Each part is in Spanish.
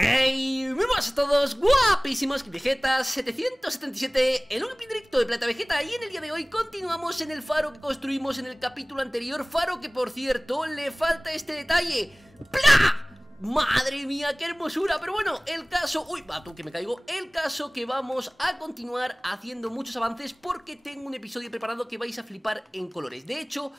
¡Hey! Muy buenas a todos, guapísimos Vegeta 777 en un directo de Plata Vegeta y en el día de hoy continuamos en el faro que construimos en el capítulo anterior Faro que por cierto le falta este detalle ¡Pla! Madre mía, qué hermosura Pero bueno, el caso... Uy, va tú que me caigo. El caso que vamos a continuar haciendo muchos avances Porque tengo un episodio preparado que vais a flipar en colores. De hecho,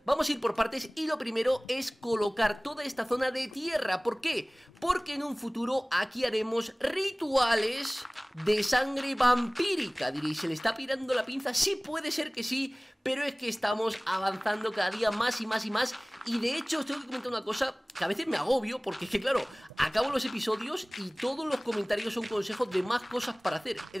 vamos a ir por partes Y lo primero es colocar toda esta zona de tierra. ¿Por qué? Porque en un futuro aquí haremos rituales de sangre vampírica Diréis, ¿se le está pirando la pinza? Sí, puede ser que sí pero es que estamos avanzando cada día más y más y más. Y de hecho os tengo que comentar una cosa que a veces me agobio porque es que claro, acabo los episodios y todos los comentarios son consejos de más cosas para hacer. Es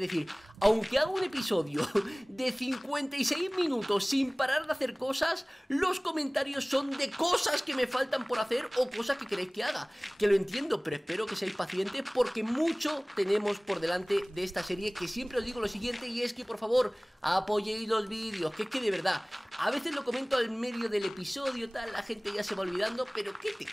decir, aunque hago un episodio de 56 minutos sin parar de hacer cosas, los comentarios son de cosas que me faltan por hacer o cosas que queréis que haga. Que lo entiendo, pero espero que seáis pacientes porque mucho tenemos por delante de esta serie que siempre os digo lo siguiente y es que por favor apoyéis los vídeos, que es que de verdad, a veces lo comento al medio del episodio, tal, la gente ya se va olvidando, pero ¿qué te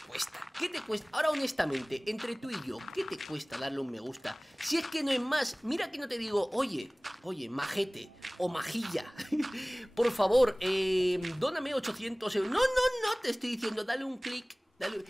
cuesta? ¿Qué te cuesta? Ahora honestamente, entre tú y yo, ¿qué te cuesta darle un me gusta? Si es que no es más, mira que no te digo, oye, oye, majete o majilla, por favor, eh, dóname 800 euros. No, no, no, te estoy diciendo, dale un clic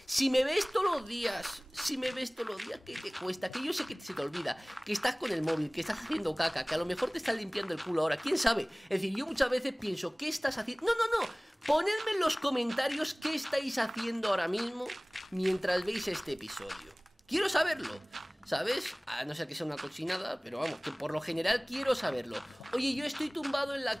si me ves todos los días, si me ves todos los días, ¿qué te cuesta? Que yo sé que se te olvida, que estás con el móvil, que estás haciendo caca, que a lo mejor te estás limpiando el culo ahora, quién sabe. Es decir, yo muchas veces pienso, ¿qué estás haciendo? No, no, no. Ponedme en los comentarios qué estáis haciendo ahora mismo mientras veis este episodio. Quiero saberlo. ¿Sabes? A no ser que sea una cochinada, pero vamos, que por lo general quiero saberlo. Oye, yo estoy tumbado en la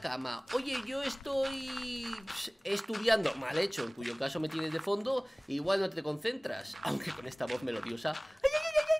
cama. Oye, yo estoy estudiando. Mal hecho, en cuyo caso me tienes de fondo, igual no te concentras. Aunque con esta voz melodiosa. ¡Ay, ay, ay,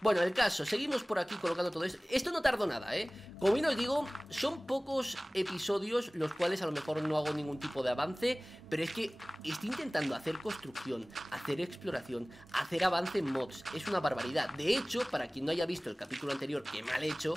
bueno, el caso, seguimos por aquí colocando todo esto. Esto no tardó nada, ¿eh? Como bien os digo, son pocos episodios los cuales a lo mejor no hago ningún tipo de avance Pero es que estoy intentando hacer construcción, hacer exploración, hacer avance en mods. Es una barbaridad. De hecho, para quien no haya visto el capítulo anterior, que mal hecho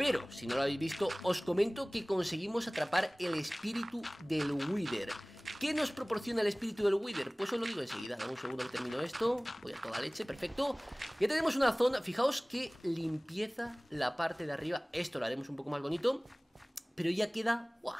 pero, si no lo habéis visto, os comento que conseguimos atrapar el espíritu del Wither ¿Qué nos proporciona el espíritu del Wither? Pues os lo digo enseguida, dame un segundo que termino esto Voy a toda leche, perfecto Ya tenemos una zona, fijaos que limpieza la parte de arriba Esto lo haremos un poco más bonito Pero ya queda, ¡guau!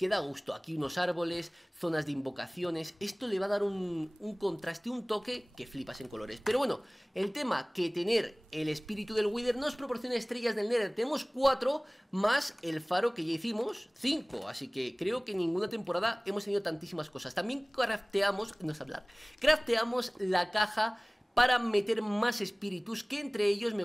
Queda a gusto. Aquí unos árboles, zonas de invocaciones. Esto le va a dar un, contraste, un toque que flipas en colores. Pero bueno, el tema que tener el espíritu del Wither nos proporciona estrellas del Nether. Tenemos cuatro más el faro que ya hicimos, cinco. Así que creo que en ninguna temporada hemos tenido tantísimas cosas. También crafteamos, no sé hablar, crafteamos la caja para meter más espíritus, que entre ellos me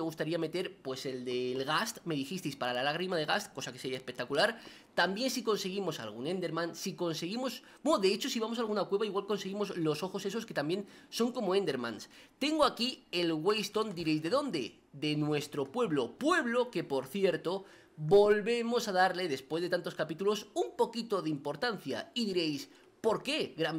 gustaría meter pues el del Gast, me dijisteis para la lágrima de Gast, cosa que sería espectacular. También si conseguimos algún Enderman, si conseguimos... Bueno, de hecho si vamos a alguna cueva igual conseguimos los ojos esos que también son como Endermans. Tengo aquí el Waystone, diréis, ¿de dónde? De nuestro pueblo, pueblo que por cierto volvemos a darle, después de tantos capítulos, un poquito de importancia. Y diréis, ¿por qué, gran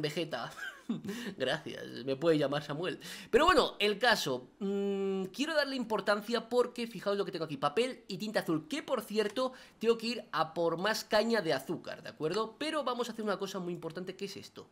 Vegeta? Gracias, me puede llamar Samuel. Pero bueno, el caso. Mmm, quiero darle importancia porque fijaos lo que tengo aquí: papel y tinta azul. Que por cierto, tengo que ir a por más caña de azúcar, ¿de acuerdo? Pero vamos a hacer una cosa muy importante: que es esto?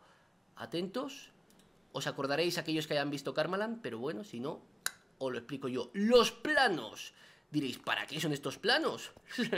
Atentos. Os acordaréis aquellos que hayan visto Karmaland, pero bueno, si no, os lo explico yo. Los planos. Diréis, ¿para qué son estos planos?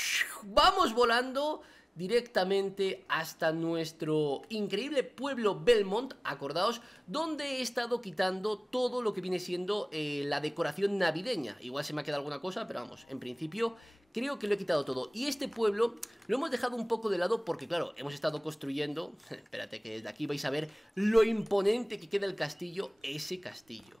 Vamos volando directamente hasta nuestro increíble pueblo Belmont, acordaos, donde he estado quitando todo lo que viene siendo eh, la decoración navideña. Igual se me ha quedado alguna cosa, pero vamos, en principio creo que lo he quitado todo. Y este pueblo lo hemos dejado un poco de lado porque, claro, hemos estado construyendo... Espérate que desde aquí vais a ver lo imponente que queda el castillo, ese castillo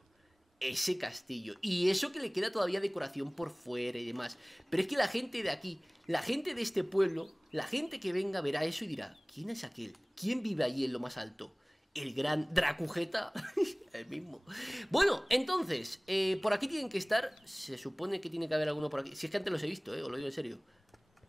ese castillo. Y eso que le queda todavía decoración por fuera y demás. Pero es que la gente de aquí, la gente de este pueblo, la gente que venga verá eso y dirá, ¿quién es aquel? ¿Quién vive allí en lo más alto? ¿El gran Dracujeta? el mismo. Bueno, entonces, eh, por aquí tienen que estar, se supone que tiene que haber alguno por aquí. Si es que antes los he visto, eh, os lo digo en serio.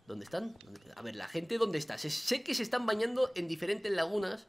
¿Dónde están? A ver, la gente, ¿dónde está? Sé que se están bañando en diferentes lagunas.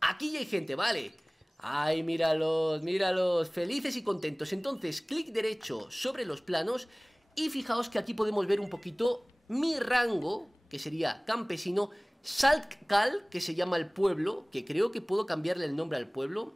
Aquí ya hay gente, vale. ¡Ay, míralos, míralos! Felices y contentos. Entonces, clic derecho sobre los planos y fijaos que aquí podemos ver un poquito mi rango que sería campesino, Saltkal, que se llama el pueblo, que creo que puedo cambiarle el nombre al pueblo,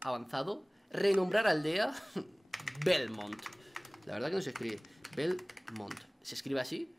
avanzado, Renombrar aldea. Belmont. La verdad que no se escribe. Belmont. ¿Se escribe así?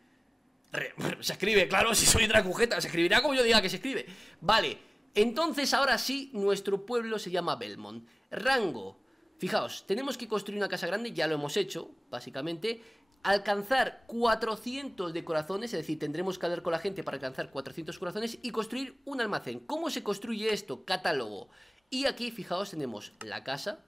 se escribe, claro, si soy Dracujeta, se escribirá como yo diga que se escribe. Vale, entonces ahora sí, nuestro pueblo se llama Belmont. Rango. Fijaos, tenemos que construir una casa grande, ya lo hemos hecho, básicamente. Alcanzar 400 de corazones, es decir, tendremos que hablar con la gente para alcanzar 400 corazones y construir un almacén. ¿Cómo se construye esto? Catálogo. Y aquí, fijaos, tenemos la casa,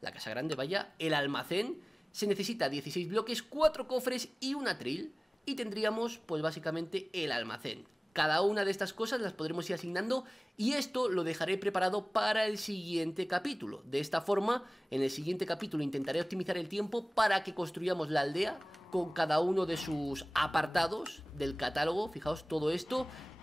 la casa grande, vaya, el almacén. Se necesita 16 bloques, 4 cofres y un atril. Y tendríamos, pues básicamente, el almacén. Cada una de estas cosas las podremos ir asignando y esto lo dejaré preparado para el siguiente capítulo. De esta forma, en el siguiente capítulo intentaré optimizar el tiempo para que construyamos la aldea con cada uno de sus apartados del catálogo. Fijaos, todo esto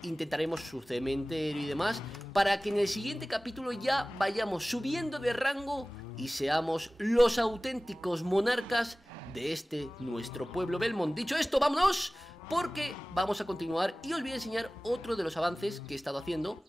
intentaremos su cementerio y demás para que en el siguiente capítulo ya vayamos subiendo de rango y seamos los auténticos monarcas de este nuestro pueblo Belmont. Dicho esto, vámonos porque vamos a continuar y os voy a enseñar otro de los avances que he estado haciendo.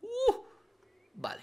Uh, vale,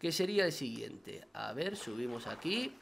que sería el siguiente. A ver, subimos aquí.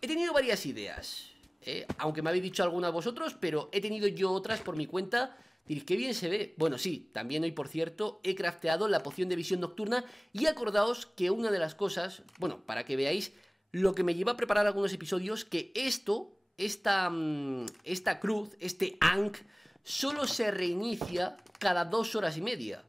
He tenido varias ideas, ¿eh? aunque me habéis dicho algunas vosotros, pero he tenido yo otras por mi cuenta. Diréis, qué bien se ve. Bueno, sí, también hoy, por cierto, he crafteado la poción de visión nocturna y acordaos que una de las cosas, bueno, para que veáis lo que me lleva a preparar algunos episodios, que esto esta, mm, esta cruz, este Ankh, solo se reinicia cada dos horas y media.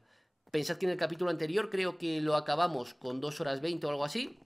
Pensad que en el capítulo anterior creo que lo acabamos con dos horas 20 o algo así.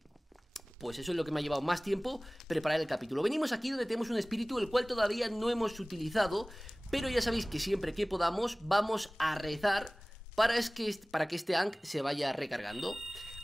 Pues eso es lo que me ha llevado más tiempo preparar el capítulo. Venimos aquí donde tenemos un espíritu el cual todavía no hemos utilizado, pero ya sabéis que siempre que podamos vamos a rezar para, es que, para que este Ankh se vaya recargando.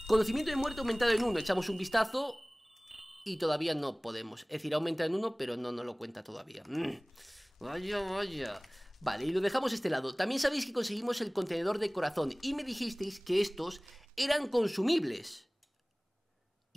Conocimiento de muerte aumentado en uno. Echamos un vistazo y todavía no podemos. Es decir, aumenta en uno, pero no nos lo cuenta todavía. Mm. Vaya, vaya. Vale, y lo dejamos este lado. También sabéis que conseguimos el contenedor de corazón y me dijisteis que estos eran consumibles.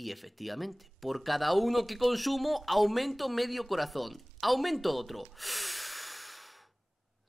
Y efectivamente, por cada uno que consumo, aumento medio corazón. Aumento otro.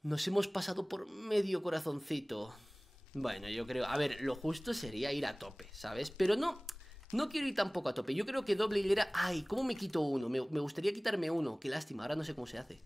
Nos hemos pasado por medio corazoncito. Bueno, yo creo... A ver, lo justo sería ir a tope, ¿sabes? Pero no... No quiero ir tampoco a tope. Yo creo que doble hilera... ¡Ay! ¿Cómo me quito uno? Me, gustaría quitarme uno. Qué lástima. Ahora no sé cómo se hace.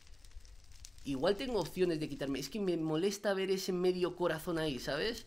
Igual tengo opciones de quitarme. Es que me molesta ver ese medio corazón ahí, ¿sabes?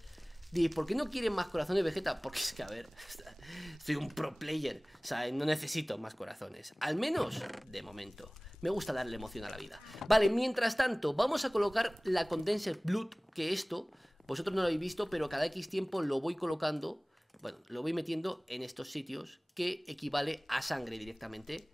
¿Por qué no quieren más corazones Vegeta? Porque es que, a ver, soy un pro player. O sea, no necesito más corazones. Al menos, de momento. Me gusta darle emoción a la vida. Vale, mientras tanto, vamos a colocar la Condenser Blood, que esto, vosotros no lo habéis visto, pero cada X tiempo lo voy colocando bueno, lo voy metiendo en estos sitios que equivale a sangre directamente.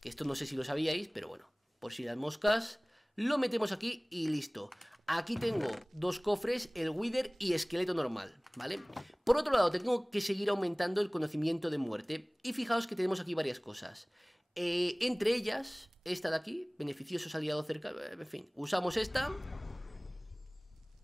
Que esto no sé si lo sabíais, pero bueno, por si las moscas, lo metemos aquí y listo. Aquí tengo dos cofres, el Wither y esqueleto normal, ¿vale? Por otro lado, tengo que seguir aumentando el conocimiento de muerte. Y fijaos que tenemos aquí varias cosas. Eh, entre ellas, esta de aquí, beneficioso aliados cerca, en fin, usamos esta.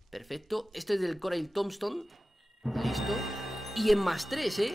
Perfecto. Esto es del Coral Tombstone. Listo. Y en más 3, ¿eh?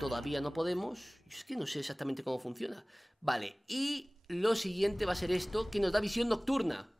Todavía no podemos. Es que no sé exactamente cómo funciona. Vale, y lo siguiente va a ser esto, que nos da visión nocturna.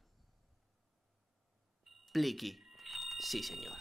Sí, señor.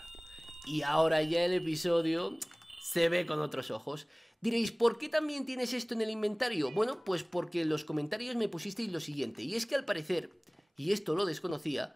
Y ahora ya el episodio se ve con otros ojos. Diréis, ¿por qué también tienes esto en el inventario? Bueno, pues porque en los comentarios me pusisteis lo siguiente. Y es que al parecer, y esto lo desconocía,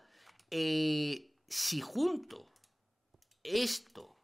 eh, si junto esto.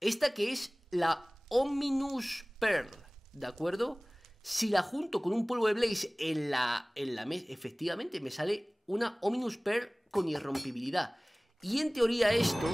Esta que es la Ominous Pearl, ¿de acuerdo? Si la junto con un polvo de Blaze en la, en la mesa, efectivamente me sale una Ominous Pearl con irrompibilidad. Y en teoría esto,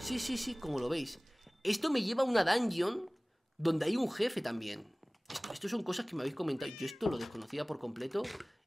sí, sí, sí, como lo veis, esto me lleva a una dungeon donde hay un jefe también. Esto, esto son cosas que me habéis comentado. Yo esto lo desconocía por completo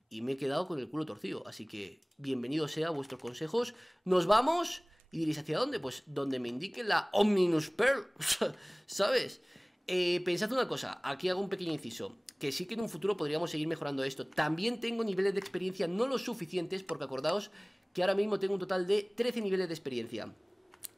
y me he quedado con el culo torcido. Así que bienvenido sea a vuestros consejos. Nos vamos y diréis, ¿hacia dónde? Pues donde me indique la Omninus Pearl, ¿sabes? Eh, pensad una cosa, aquí hago un pequeño inciso, que sí que en un futuro podríamos seguir mejorando esto. También tengo niveles de experiencia no los suficientes, porque acordaos que ahora mismo tengo un total de 13 niveles de experiencia.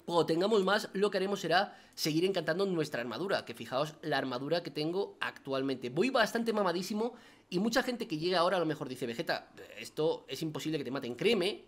Cuando tengamos más, lo que haremos será seguir encantando nuestra armadura, que fijaos la armadura que tengo actualmente. Voy bastante mamadísimo y mucha gente que llega ahora a lo mejor dice, Vegeta, esto es imposible que te maten. Créeme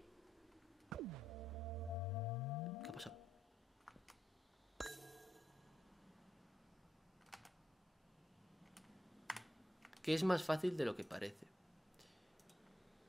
que es más fácil de lo que parece.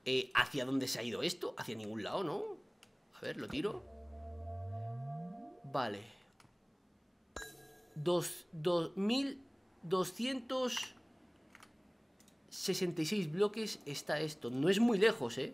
Eh, ¿Hacia dónde se ha ido esto? Hacia ningún lado, ¿no? A ver, lo tiro. Vale. Dos, dos, mil doscientos 66 bloques está esto. No es muy lejos, ¿eh?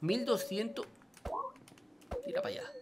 1200... Tira para allá.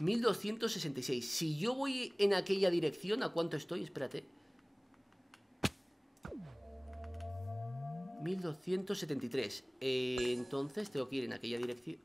1266. Si yo voy en aquella dirección, ¿a cuánto estoy? Espérate. 1273. Eh, entonces tengo que ir en aquella dirección.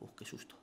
Uf, qué susto.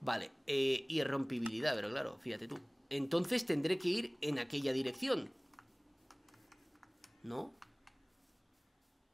Vale, eh, irrompibilidad, pero claro, fíjate tú. Entonces tendré que ir en aquella dirección. ¿No?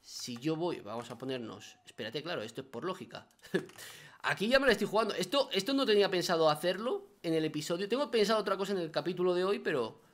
Si yo voy, vamos a ponernos... Espérate, claro, esto es por lógica. Aquí ya me lo estoy jugando. Esto, esto no tenía pensado hacerlo en el episodio. Tengo pensado otra cosa en el capítulo de hoy, pero...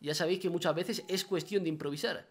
Ya sabéis que muchas veces es cuestión de improvisar.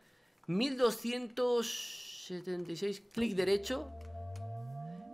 1276, clic derecho.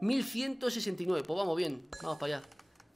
1169, pues vamos bien, vamos para allá.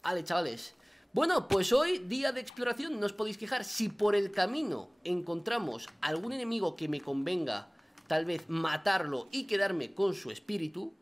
Vale, chavales. Bueno, pues hoy, día de exploración, no os podéis quejar. Si por el camino encontramos algún enemigo que me convenga, tal vez matarlo y quedarme con su espíritu,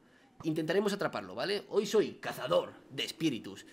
intentaremos atraparlo, ¿vale? Hoy soy cazador de espíritus.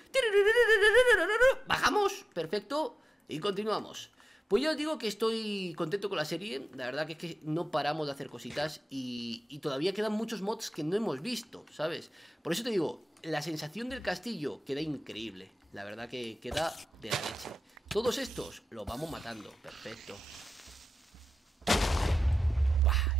Bajamos, perfecto, y continuamos. Pues yo os digo que estoy contento con la serie, la verdad que es que no paramos de hacer cositas y, y todavía quedan muchos mods que no hemos visto, ¿sabes? Por eso te digo, la sensación del castillo queda increíble. La verdad que queda de la leche. Todos estos los vamos matando. Perfecto.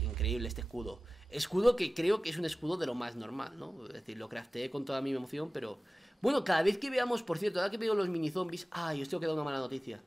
increíble este escudo. Escudo que creo que es un escudo de lo más normal, ¿no? Es decir, lo crafteé con toda mi emoción, pero... Bueno, cada vez que veamos, por cierto, ahora que veo los mini zombies... Ay, os tengo que dar una mala noticia.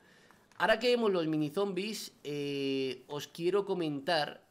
Ahora que vemos los mini zombies, eh, os quiero comentar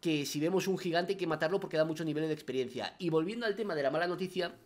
que si vemos un gigante hay que matarlo porque da muchos niveles de experiencia. Y volviendo al tema de la mala noticia,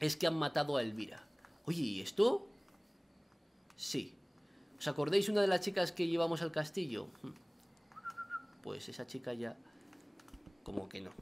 es que han matado a Elvira. Oye, ¿y esto? Sí. ¿Os acordáis una de las chicas que llevamos al castillo? Hmm. Pues esa chica ya... Como que no.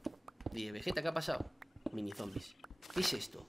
Dije, Vegeta, ¿qué ha pasado? Mini zombies. ¿Qué es esto?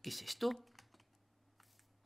¿Qué es esto?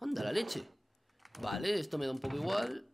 Anda la leche. Vale, esto me da un poco igual.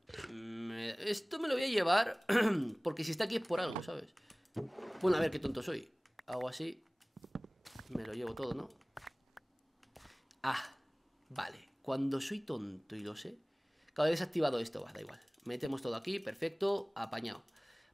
Esto me lo voy a llevar porque si está aquí es por algo, ¿sabes? Bueno, a ver qué tonto soy. Hago así. Me lo llevo todo, ¿no? Ah, vale. Cuando soy tonto y lo sé... Cada vez desactivado esto, va, da igual. Metemos todo aquí, perfecto, apañado.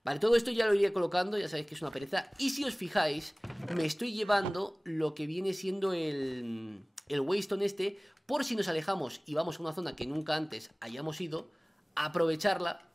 Vale, todo esto ya lo iré colocando, ya sabéis que es una pereza. Y si os fijáis, me estoy llevando lo que viene siendo el, el Waystone este, por si nos alejamos y vamos a una zona que nunca antes hayamos ido, aprovecharla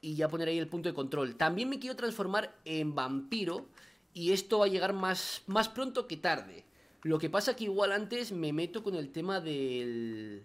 y ya poner ahí el punto de control. También me quiero transformar en vampiro y esto va a llegar más, más pronto que tarde. Lo que pasa que igual antes me meto con el tema del,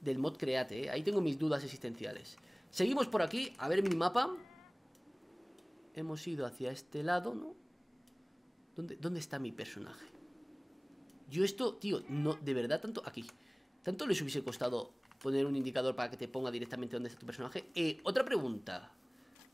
del mod create, ¿eh? ahí tengo mis dudas existenciales. Seguimos por aquí, a ver mi mapa. Hemos ido hacia este lado, ¿no? ¿Dónde, ¿Dónde está mi personaje? Yo esto, tío, no, de verdad, tanto aquí. Tanto les hubiese costado poner un indicador para que te ponga directamente dónde está tu personaje. Eh, otra pregunta.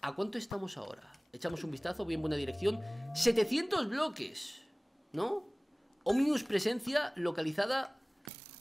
¿A cuánto estamos ahora? Echamos un vistazo, voy en buena dirección. 700 bloques, ¿no? Omnius presencia localizada.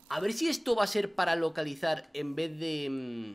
A ver si esto va a ser para localizar en vez de... Mm,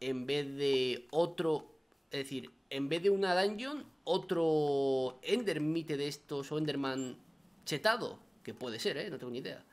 en vez de otro... Es decir, en vez de una dungeon, otro Endermite de estos o Enderman chetado. Que puede ser, ¿eh? No tengo ni idea.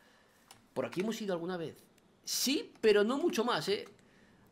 ¿Por aquí hemos ido alguna vez? Sí, pero no mucho más, ¿eh?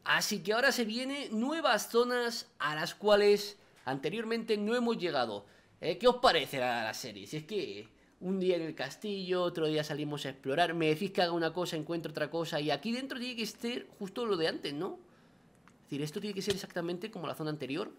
Así que ahora se vienen nuevas zonas a las cuales anteriormente no hemos llegado. ¿Eh? ¿Qué os parece la, serie? Si es que un día en el castillo, otro día salimos a explorar, me decís que haga una cosa, encuentro otra cosa, y aquí dentro tiene que estar justo lo de antes, ¿no? Es decir, esto tiene que ser exactamente como la zona anterior.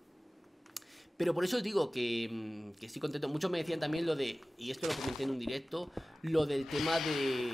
Pero por eso os digo que, mm, que estoy contento. Muchos me decían también lo de, y esto lo comenté en un directo, lo del tema de...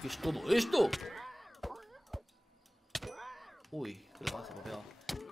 ¿Qué es todo esto? Uy, qué lo hace, pegado.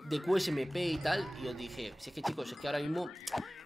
De QSMP y tal, y os dije, si es que chicos, es que ahora mismo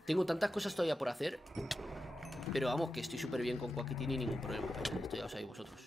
tengo tantas cosas todavía por hacer pero vamos, que estoy súper bien con Quackity, ningún problema. Esto ya lo sabéis vosotros.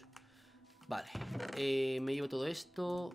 Vale. Eh, me llevo todo esto.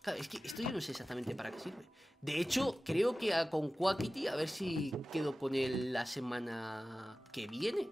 Claro, es que esto yo no sé exactamente para qué sirve. De hecho, creo que con Quackity, a ver si quedo con él la semana que viene.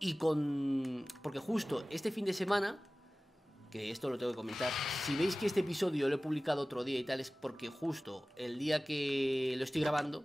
Y con... Porque justo este fin de semana que esto lo tengo que comentar. Si veis que este episodio lo he publicado otro día y tal, es porque justo el día que lo estoy grabando,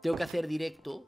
tengo que hacer directo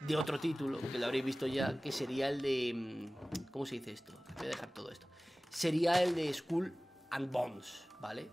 de otro título, que lo habréis visto ya, que sería el de... Mm, ¿Cómo se dice esto? Voy a dejar todo esto. Sería el de Skull and Bones, ¿vale?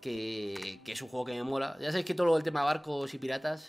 Que, que es un juego que me mola. Ya sabéis que todo el tema barcos y piratas,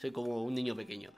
soy como un niño pequeño.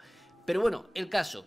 Pero bueno, el caso,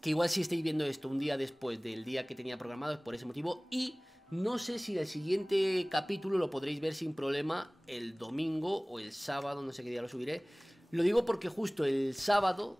que igual si estáis viendo esto un día después del día que tenía programado es por ese motivo y no sé si el siguiente capítulo lo podréis ver sin problema el domingo o el sábado, no sé qué día lo subiré. Lo digo porque justo el sábado,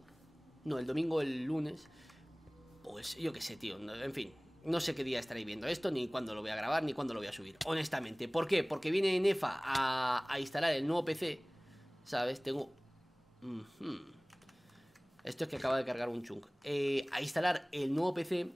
no, el domingo, el lunes, pues yo qué sé, tío, en fin, no sé qué día estaréis viendo esto, ni cuándo lo voy a grabar, ni cuándo lo voy a subir, honestamente. ¿Por qué? Porque viene Nefa a, a instalar el nuevo PC, ¿sabes? Tengo... Esto es que acaba de cargar un chunk. Eh, a instalar el nuevo PC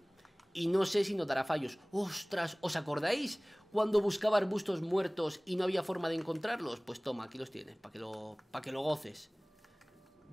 y no sé si notará fallos. ¡Ostras! ¿Os acordáis cuando buscaba arbustos muertos y no había forma de encontrarlos? Pues toma, aquí los tienes, para que, lo, que lo goces.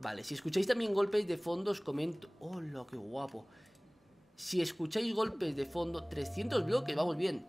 Vale, si escucháis también golpes de fondo os comento... ¡Hola, qué guapo! Si escucháis golpes de fondo, 300 bloques, vamos bien.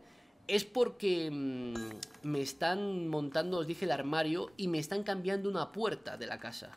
Es porque mm, me están montando, os dije, el armario y me están cambiando una puerta de la casa.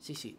Sí, sí.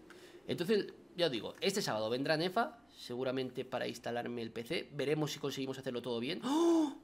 Entonces, ya os digo, este sábado vendrá Nefa, seguramente para instalarme el PC. Veremos si conseguimos hacerlo todo bien. ¡Oh!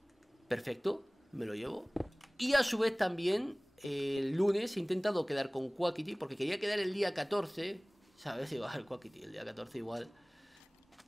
Perfecto, me lo llevo. Y a su vez también, el lunes he intentado quedar con Quackity, porque quería quedar el día 14. ¿Sabes? Igual, Quackity, el día 14 igual.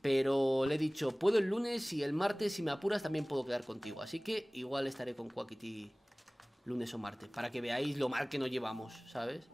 Pero le he dicho, puedo el lunes y el martes, si me apuras, también puedo quedar contigo. Así que igual estaré con Quackity lunes o martes, para que veáis lo mal que nos llevamos, ¿sabes?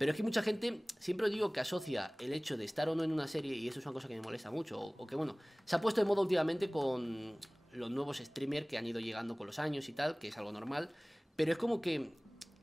Pero es que mucha gente, siempre digo que asocia el hecho de estar o no en una serie, y eso es una cosa que me molesta mucho, o, que bueno, se ha puesto de moda últimamente con los nuevos streamers que han ido llegando con los años y tal, que es algo normal, pero es como que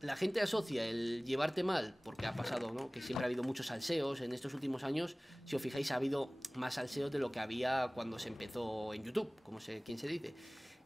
la gente asocia el llevarte mal, porque ha pasado, ¿no? Que siempre ha habido muchos salseos en estos últimos años. Si os fijáis, ha habido más salseos de lo que había cuando se empezó en YouTube, como sé quién se dice.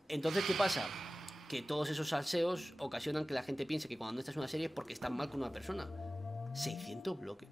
Entonces, ¿qué pasa? Que todos esos salseos ocasionan que la gente piense que cuando estás en una serie es porque están mal con una persona. 600 bloques.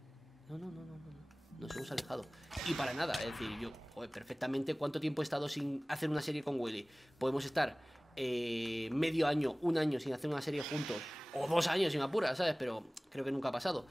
No, no, no, no, no. Nos hemos alejado. Y para nada, es decir, yo, perfectamente, ¿cuánto tiempo he estado sin hacer una serie con Willy? Podemos estar eh, medio año, un año sin hacer una serie juntos, o dos años sin apura, ¿sabes? Pero creo que nunca ha pasado.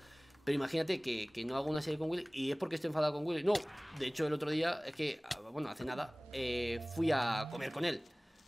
Pero imagínate que, no hago una serie con Willy y es porque estoy enfadado con Willy. No, de hecho, el otro día, es que, ah, bueno, hace nada, eh, fui a comer con él.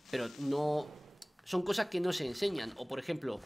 Pero no. Son cosas que no se enseñan. O por ejemplo,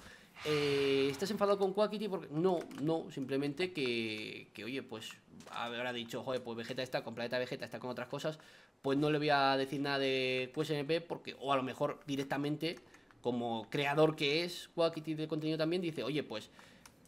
eh, ¿Estás enfadado con Quackity? Porque... No, no, simplemente que, que, oye, pues habrá dicho, joder, pues Vegeta está con Planeta Vegeta, está con otras cosas, pues no le voy a decir nada de QSMP porque, o a lo mejor directamente, como creador que es Quackity de contenido también, dice, oye, pues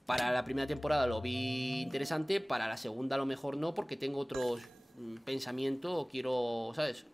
para la primera temporada lo vi interesante, para la segunda a lo mejor no, porque tengo otros mm, pensamientos o quiero, ¿sabes?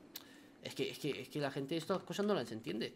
Es que, es que, es que la gente estas cosas no las entiende,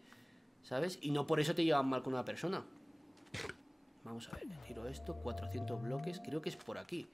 ¿sabes? Y no por eso te llevan mal con una persona. Vamos a ver, tiro esto, 400 bloques, creo que es por aquí.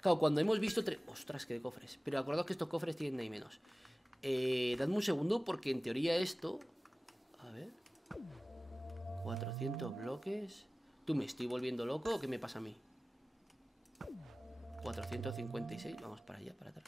Claro, cuando hemos visto... Ostras, que de cofres. Pero acordaos que estos cofres tienen ahí menos. Eh, dadme un segundo porque en teoría esto... A ver... 400 bloques... ¿Tú me estoy volviendo loco o qué me pasa a mí? 456, vamos para allá, para atrás.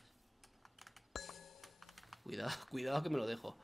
Cuidado, cuidado que me lo dejo.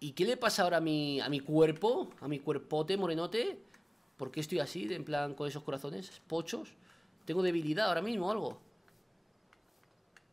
¿Y qué le pasa ahora a mi, a mi cuerpo? A mi cuerpote morenote ¿Por qué estoy así, en plan, con esos corazones pochos? ¿Tengo debilidad ahora mismo algo?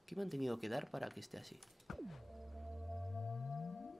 ¿Qué me han tenido que dar para que esté así?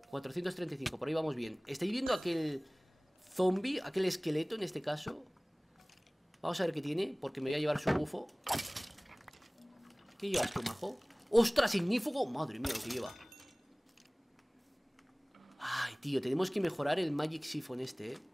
435, por ahí vamos bien ¿Estáis viendo aquel zombie? Aquel esqueleto en este caso Vamos a ver qué tiene Porque me voy a llevar su bufo ¿Qué llevas tú, majo? ¡Ostras, ignífugo! Madre mía, lo que lleva Ay, tío, tenemos que mejorar el Magic Siphon este, eh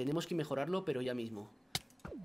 tenemos que mejorarlo, pero ya mismo.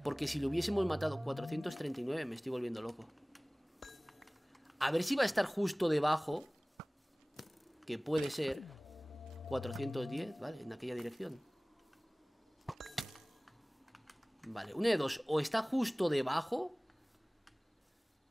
Porque si lo hubiésemos matado 439, me estoy volviendo loco. A ver si va a estar justo debajo. Que puede ser 410, ¿vale? En aquella dirección. Vale, una de dos. O está justo debajo.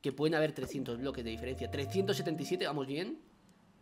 Que pueden haber 300 bloques de diferencia. 377, vamos bien.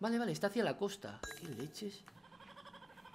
Vale, vale, está hacia la costa. ¿Qué leches?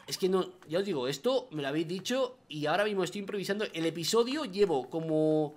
Es que no, ya os digo, esto me lo habéis dicho y ahora mismo estoy improvisando. El episodio llevo como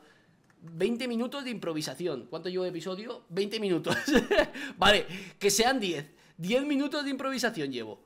20 minutos de improvisación. ¿Cuánto llevo de episodio? 20 minutos. vale, que sean 10. 10 minutos de improvisación llevo.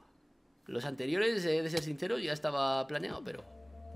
Los anteriores, de ser sincero, ya estaba planeado, pero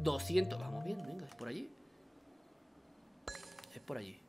200, vamos bien, venga, es por allí Es por allí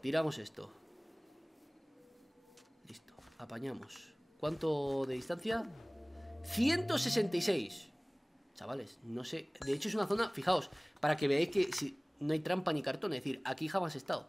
Tiramos esto Listo, apañamos ¿Cuánto de distancia? 166 Chavales, no sé De hecho es una zona, fijaos Para que veáis que si no hay trampa ni cartón Es decir, aquí jamás he estado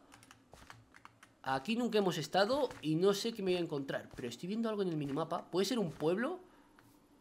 Aquí nunca hemos estado Y no sé qué me voy a encontrar Pero estoy viendo algo en el minimapa ¿Puede ser un pueblo?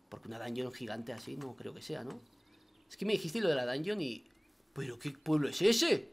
Porque una dungeon gigante así no creo que sea, ¿no? Es que me dijiste lo de la dungeon y... ¿Pero qué pueblo es ese?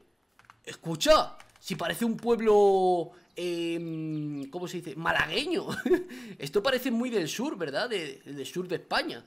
Escucha, si parece un pueblo... Eh, ¿Cómo se dice? Malagueño. Esto parece muy del sur, ¿verdad? del sur de España.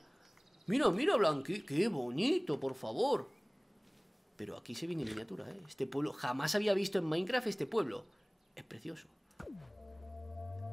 Mira, mira, Blanqui, qué bonito, por favor. Pero aquí se viene en miniatura, ¿eh? Este pueblo, jamás había visto en Minecraft este pueblo. Es precioso.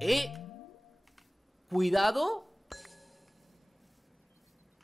¡Eh! Cuidado.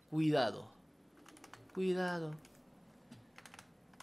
Cuidado. Cuidado.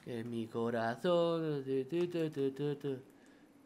Que mi corazón...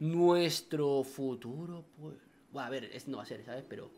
Nuestro futuro, pues... a ver, esto no va a ser, ¿sabes? Pero...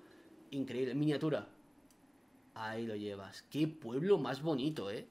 Increíble. Miniatura. Ahí lo llevas. Qué pueblo más bonito, ¿eh?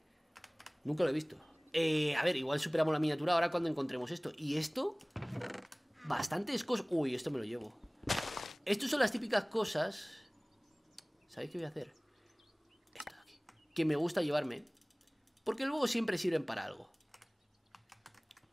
Nunca lo he visto. Eh, a ver, igual superamos la miniatura ahora cuando encontremos esto. Y esto... Bastantes cosas... Uy, esto me lo llevo. Estas son las típicas cosas... ¿Sabéis qué voy a hacer? Esto de aquí. Que me gusta llevarme. Porque luego siempre sirven para algo.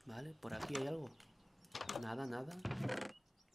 Vale, por aquí hay algo. Nada, nada.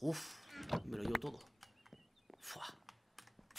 Uf, me lo llevo todo.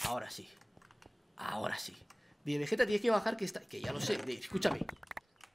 Ahora sí. Ahora sí. Bien, Vegeta, tienes que bajar que está... Que ya lo sé. Escúchame.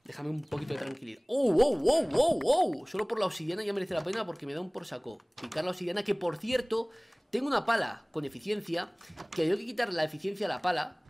Déjame un poquito de tranquilidad. ¡Oh, wow, wow, wow, wow! Solo por la obsidiana ya merece la pena porque me da un por saco. Picar la obsidiana, que por cierto, tengo una pala con eficiencia. Que hay que quitar la eficiencia a la pala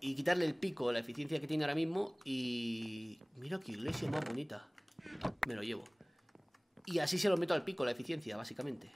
y quitarle el pico, la eficiencia que tiene ahora mismo y... Mira qué iglesia más bonita. Me lo llevo. Y así se lo meto al pico, la eficiencia, básicamente.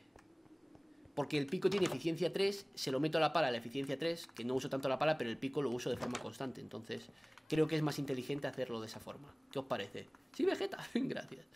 Porque el pico tiene eficiencia 3, se lo meto a la pala, la eficiencia 3, que no uso tanto la pala, pero el pico lo uso de forma constante. Entonces, creo que es más inteligente hacerlo de esa forma. ¿Qué os parece? Sí, Vegeta, gracias.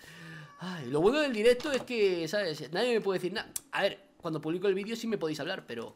Lo bueno del directo es que, ¿sabes? Nadie me puede decir nada. A ver, cuando publico el vídeo sí me podéis hablar, pero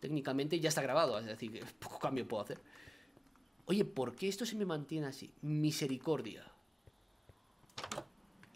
técnicamente ya está grabado, es decir, poco cambio puedo hacer. Oye, ¿por qué esto se me mantiene así? Misericordia.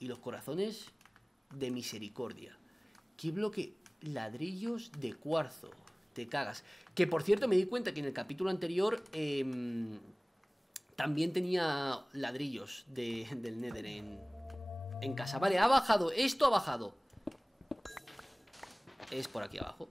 Y los corazones de misericordia. ¿Qué bloque? Ladrillos de cuarzo. Te cagas. Que por cierto me di cuenta que en el capítulo anterior em, también tenía ladrillos del Nether en, en casa. Vale, ha bajado. Esto ha bajado. Es por aquí abajo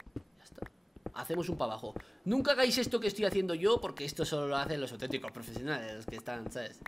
hacemos un para abajo. Nunca hagáis esto que estoy haciendo yo, porque esto solo lo hacen los auténticos profesionales, los que están, ¿sabes?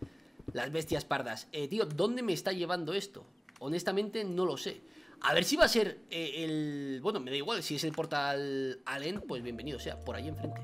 Las bestias pardas. Eh, tío, ¿dónde me está llevando esto? Honestamente, no lo sé. A ver si va a ser eh, el... Bueno, me da igual, si es el portal Allen, pues bienvenido sea, por ahí enfrente.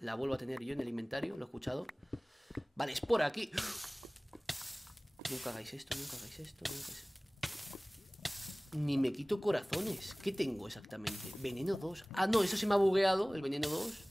La vuelvo a tener yo en el inventario, lo he escuchado. Vale, es por aquí. Nunca hagáis esto, nunca hagáis esto, nunca hagáis esto. Ni me quito corazones ¿Qué tengo exactamente? Veneno 2 Ah, no, eso se me ha bugueado El veneno 2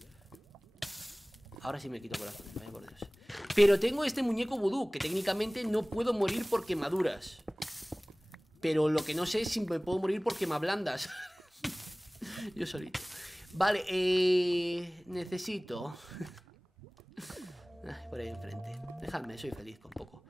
Ahora sí me quito corazones Vaya por Dios Pero tengo este muñeco vudú Que técnicamente no puedo morir por quemaduras Pero lo que no sé es si me puedo morir por quemablandas Yo solito Vale, eh... Necesito Por ahí enfrente Dejadme, soy feliz con poco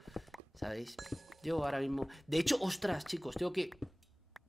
¿Sabéis? Yo ahora mismo... De hecho, ostras, chicos, tengo que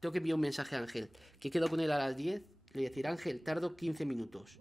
tengo que enviar un mensaje a Ángel. Que he quedado con él a las 10. Le voy a decir, Ángel, tardo 15 minutos.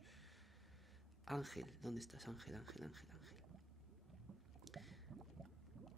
Ángel, ¿dónde estás? Ángel, Ángel, Ángel, Ángel.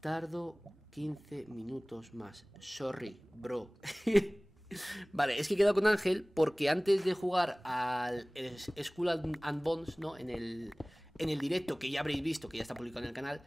Tardo 15 minutos más. Sorry, bro. vale, es que he quedado con Ángel porque antes de jugar al School and Bones, ¿no? En el, en el directo que ya habréis visto, que ya está publicado en el canal,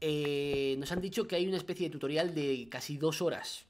eh, nos han dicho que hay una especie de tutorial de casi dos horas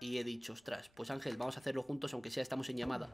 y he dicho, ostras, pues Ángel, vamos a hacerlo juntos aunque sea estamos en llamada.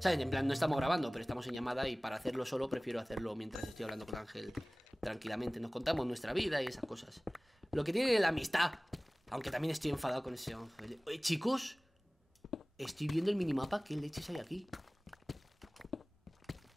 ¿Saben? En plan, no estamos grabando, pero estamos en llamada y para hacerlo solo prefiero hacerlo mientras estoy hablando con Ángel tranquilamente. Nos contamos nuestra vida y esas cosas. Lo que tiene la amistad. Aunque también estoy enfadado con ese Ángel. Oye, chicos, estoy viendo el minimapa. ¿Qué leches hay aquí?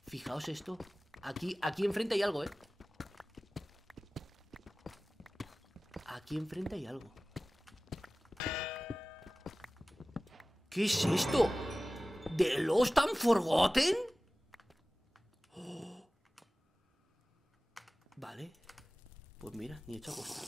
Fijaos esto. Aquí, aquí enfrente hay algo, ¿eh? Aquí enfrente hay algo. ¿Qué es esto? ¿De Lost and Forgotten? Oh. Vale. Pues mira, ni hecho a costa.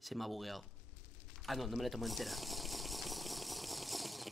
Se me ha bugueado. Ah, no, no me la tomo entera.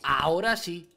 Ahora sí.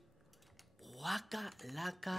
Waka, laca.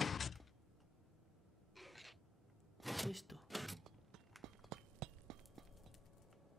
¿Qué es esto?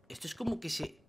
Esto es como que se...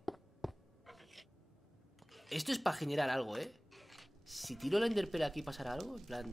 Esto es para generar algo, ¿eh? Si tiro la enderpell aquí pasará algo, en plan...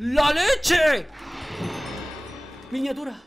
¡La leche! Miniatura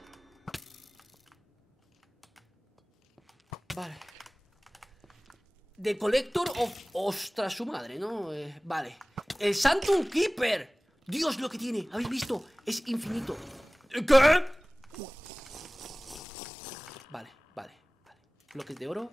Vale The Collector of... Ostras, su madre, ¿no? Eh, vale El Santum Keeper Dios, lo que tiene, ¿habéis visto? Es infinito ¿Qué? Vale, vale, vale Bloques de oro.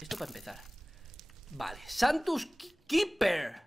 Esto para empezar. Vale, Santus Keeper.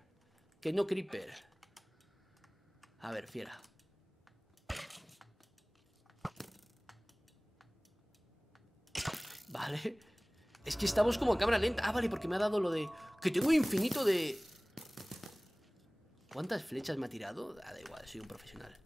Que no Creeper. A ver, fiera. Vale. Es que estamos como a cámara lenta. Ah, vale, porque me ha dado lo de... Que tengo infinito de... ¿Cuántas flechas me ha tirado? Ah, da igual, soy un profesional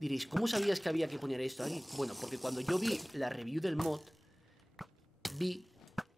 Diréis, ¿cómo sabías que había que poner esto aquí? Bueno, porque cuando yo vi la review del mod Vi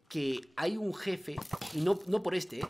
que hay un jefe Y no, no por este, ¿eh?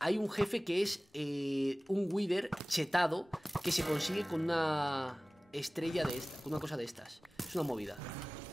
Hay un jefe que es eh, un Wither chetado Que se consigue con una estrella de esta Con una cosa de estas Es una movida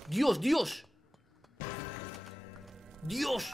¡Dios, Dios! ¡Dios!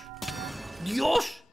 ¡Dios!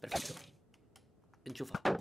Perfecto Enchufa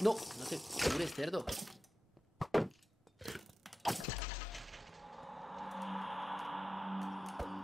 No, no te cubres, cerdo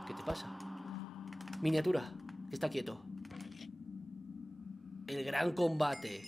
¿Qué te pasa? Miniatura, está quieto El gran combate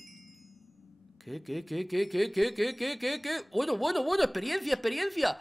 ¿Qué, qué, qué, qué, qué, qué, qué, qué, qué, qué? Bueno, bueno, bueno, experiencia, experiencia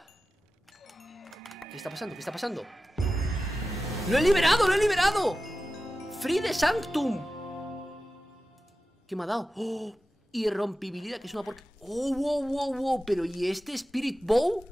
¿Qué está pasando? ¿Qué está pasando? ¡Lo he liberado! ¡Lo he liberado! ¡Free de Sanctum! ¿Qué me ha dado? ¡Oh! Irrompibilidad, que es una porca... ¡Oh, wow, wow, wow! Pero ¿y este Spirit Bow?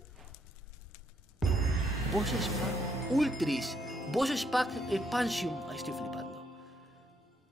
Boss Spark Ultris Boss Spark Expansion Ahí estoy flipando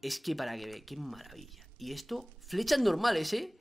Es que para que ve, qué maravilla Y esto Flechas normales, ¿eh?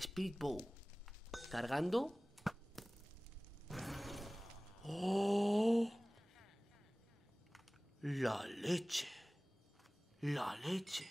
Spirit Bow. Cargando. ¡Oh! La leche. La leche.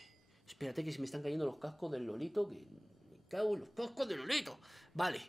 Espérate que se me están cayendo los cascos del Lolito. Que me cago en los cascos del Lolito. Vale.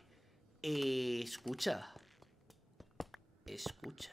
Eh, escucha. Escucha.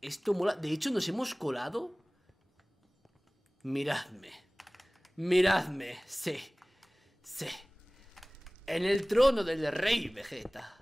Esto mola. De hecho, nos hemos colado. Miradme. Miradme, sí, sí. En el trono del rey Vegeta.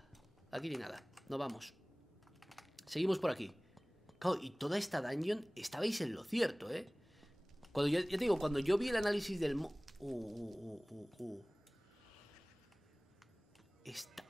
Aquí ni nada, no vamos. Seguimos por aquí. Claro, y toda esta dungeon estabais en lo cierto, ¿eh? Cuando yo, ya te digo, cuando yo vi el análisis del... Mo uh, uh, uh, uh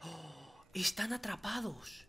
oh, están atrapados.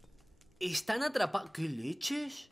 Están atrapados. ¿Qué leches?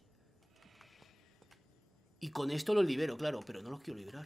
Y con esto los libero, claro, pero no los quiero liberar.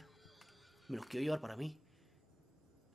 Me los quiero llevar para mí.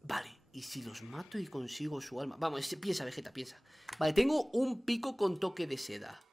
Vale, y si los mato y consigo su alma... Vamos, piensa, Vegeta, piensa. Vale, tengo un pico con toque de seda.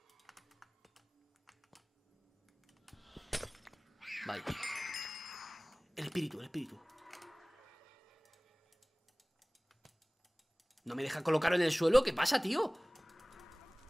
Vale. El espíritu, el espíritu. No me deja colocarlo en el suelo. ¿Qué pasa, tío?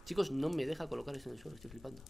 Chicos, no me deja colocar eso en el suelo. Estoy flipando.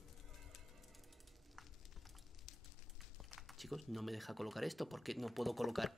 chicos, no me deja colocar esto porque no puedo colocar...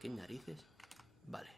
¿Qué narices? Vale.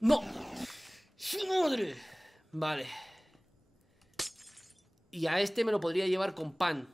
¡No! ¡Su madre! Vale. Y a este me lo podría llevar con pan.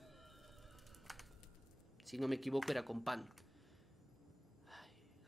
Si no me equivoco era con pan.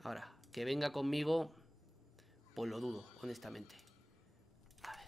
Ahora, que venga conmigo... Pues lo dudo, honestamente. A ver.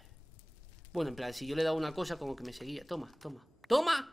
Bueno, en plan, si yo le dado una cosa como que me seguía. Toma, toma. ¡Toma!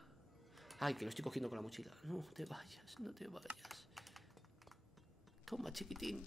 Ay, que lo estoy cogiendo con la mochila. No te vayas, no te vayas. Toma, chiquitín.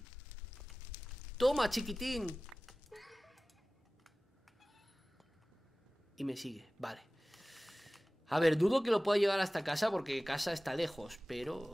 Toma, chiquitín. Y me sigue, vale. A ver, dudo que lo pueda llevar hasta casa porque casa está lejos, pero...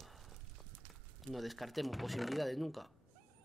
No descartemos posibilidades nunca.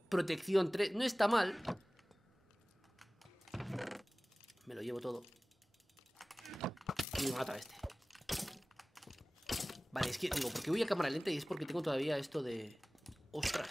Protección 3, no está mal. Me lo llevo todo. Y me mata este. Vale, es que digo, porque voy a cámara lenta y es porque tengo todavía esto de... ¡Ostras!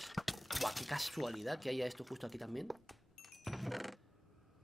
Buah, qué casualidad que haya esto justo aquí también.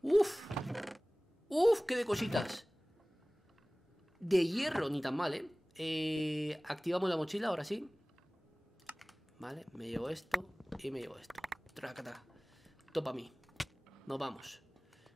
¡Uf! ¡Uf! ¡Qué de cositas! De hierro, ni tan mal, ¿eh? ¿eh? Activamos la mochila, ahora sí. Vale, me llevo esto Y me llevo esto. Traca, Topa a mí. Nos vamos.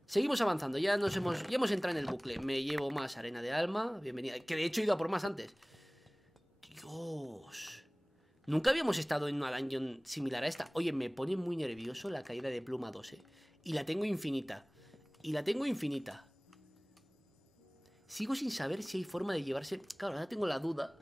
Seguimos avanzando, ya nos hemos, ya hemos entrado en el bucle. Me llevo más arena de alma Bienvenida, que de hecho he ido a por más antes. Dios. Nunca habíamos estado en una dungeon similar a esta. Oye, me pone muy nervioso la caída de pluma 12 Y la tengo infinita. Y la tengo infinita Sigo sin saber si hay forma de llevarse... Claro, ahora tengo la duda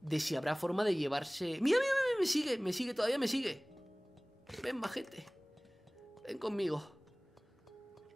de si habrá forma de llevarse... ¡Mira, mira, mira! Me sigue, me sigue, todavía me sigue. Ven, majete. Ven conmigo.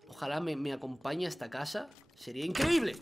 Ojalá me, acompañe hasta casa. Sería increíble.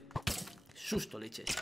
Susto, leches.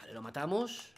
Vale, lo matamos.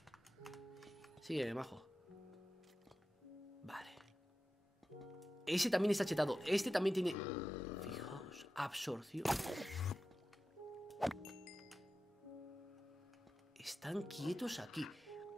Sígueme, majo. Vale. Ese también está chetado. Este también tiene... Fijaos, absorción. Están quietos aquí.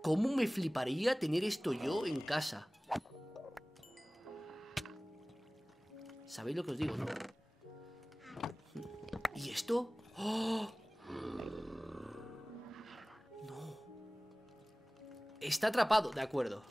¿Cómo me fliparía tener esto yo en casa? ¿Sabéis lo que os digo, no? ¿Y esto? ¡Oh! No. Está atrapado, de acuerdo.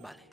Vale.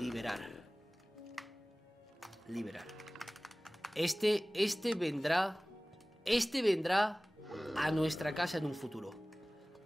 Liberar. Liberar. Este, este vendrá, este vendrá a nuestra casa en un futuro.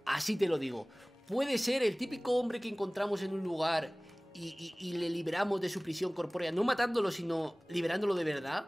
Así te lo digo. Puede ser el típico hombre que encontramos en un lugar y, le liberamos de su prisión corpórea, no matándolo, sino liberándolo de verdad.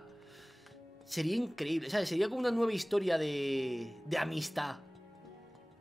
Sería increíble, ¿sabes? Sería como una nueva historia de, de amistad.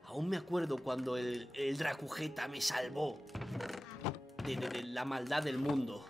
Aún me acuerdo cuando el, el Dracujeta me salvó de, de la maldad del mundo.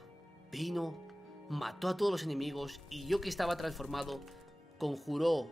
Vino, mató a todos los enemigos y yo que estaba transformado conjuró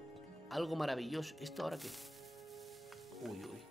algo maravilloso. ¿Esto ahora qué? Uy, uy.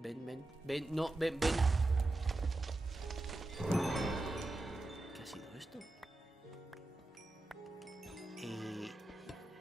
Ven, ven, ven, no, ven, ven. ¿Qué ha sido esto? Eh,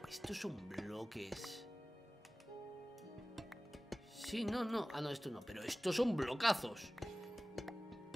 estos son bloques. Sí, no, no. Ah, no, esto no. Pero estos son blocazos.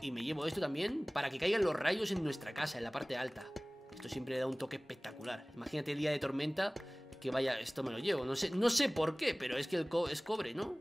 Y me llevo esto también para que caigan los rayos en nuestra casa, en la parte alta. Esto siempre da un toque espectacular. Imagínate el día de tormenta que vaya, esto me lo llevo. No sé, no sé por qué, pero es que el es cobre, ¿no?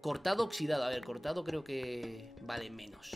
Cortado, oxidado. A ver, cortado creo que vale menos.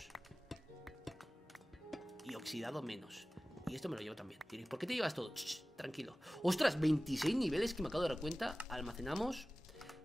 Y oxidado menos. Y esto me lo llevo también. ¿Por qué te llevas todo? tranquilo. ¡Ostras! 26 niveles que me acabo de dar cuenta. Almacenamos.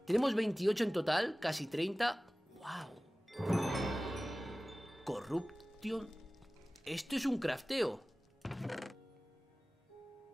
Tenemos 28 en total, casi 30. ¡Wow! Corruption. Esto es un crafteo.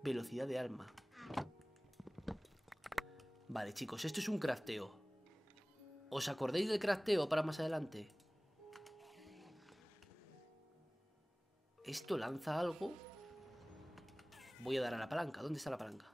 Velocidad de alma. Vale, chicos, esto es un crafteo. ¿Os acordáis del crafteo para más adelante? Esto lanza algo. Voy a dar a la palanca. ¿Dónde está la palanca?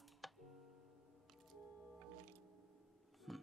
Hmm.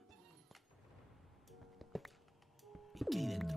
¿Y qué hay dentro?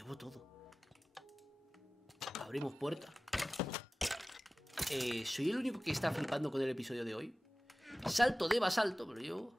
Llevo todo. Abrimos puerta. Eh, ¿Soy el único que está flipando con el episodio de hoy? Salto de basalto, pero yo...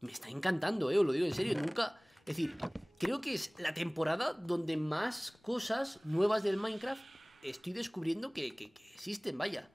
Me está encantando, eh, os lo digo en serio. Nunca... Es decir, creo que es la temporada donde más cosas nuevas del Minecraft estoy descubriendo que, que existen, vaya.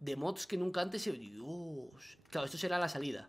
De mods que nunca antes he... Dios... Claro, esto será la salida.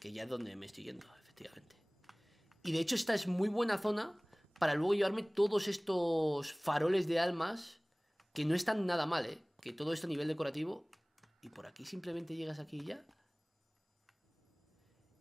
Que ya es donde me estoy yendo, efectivamente. Y de hecho esta es muy buena zona para luego llevarme todos estos faroles de almas que no están nada mal, ¿eh? Que todo esto a nivel decorativo... Y por aquí simplemente llegas aquí y ya.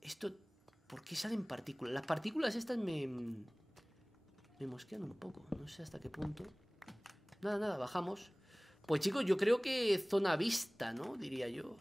Esto... ¿Por qué salen partículas? Las partículas estas me... Me mosquean un poco. No sé hasta qué punto. Nada, nada, bajamos. Pues chicos, yo creo que zona vista, ¿no? Diría yo.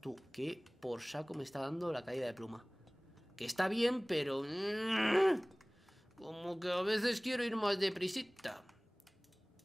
Tú, qué por saco me está dando la caída de pluma. Que está bien, pero... Mm, Como que a veces quiero ir más deprisita.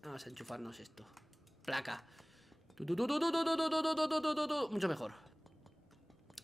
Vamos a enchufarnos esto. Placa. Mucho mejor.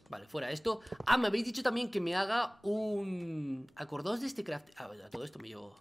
Vale, fuera esto. Ah, me habéis dicho también que me haga un... ¿Acordaos de este craft? Ah, todo esto me llevo...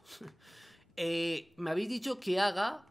eh, me habéis dicho que haga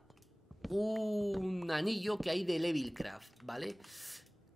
un anillo que hay de Levelcraft, ¿vale?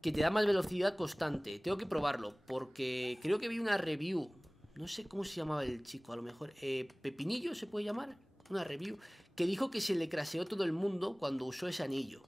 Que te da más velocidad constante. Tengo que probarlo, porque creo que vi una review. No sé cómo se llamaba el chico, a lo mejor. Eh, ¿Pepinillo se puede llamar? Una review. Que dijo que se le craseó todo el mundo cuando usó ese anillo.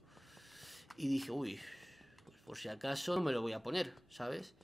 Y dije, uy, pues por si acaso no me lo voy a poner, ¿sabes?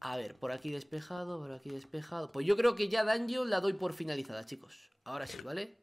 A ver, por aquí despejado, por aquí despejado. Pues yo creo que ya Dungeon la doy por finalizada, chicos. Ahora sí, ¿vale?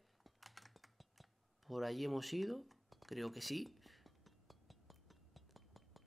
Por allí hemos ido. Creo que sí.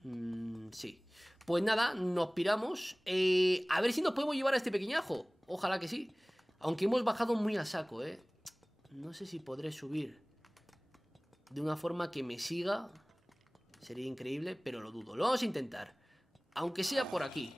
Mm, sí. Pues nada, nos piramos. Eh, a ver si nos podemos llevar a este pequeñajo. Ojalá que sí. Aunque hemos bajado muy a saco, ¿eh? No sé si podré subir de una forma que me siga. Sería increíble, pero lo dudo. Lo vamos a intentar. Aunque sea por aquí.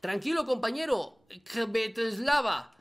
Tranquilo, compañero. Beteslava.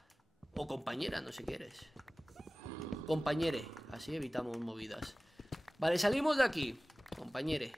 O compañera, no sé qué eres. Compañere. Así evitamos movidas. Vale, salimos de aquí. Compañere.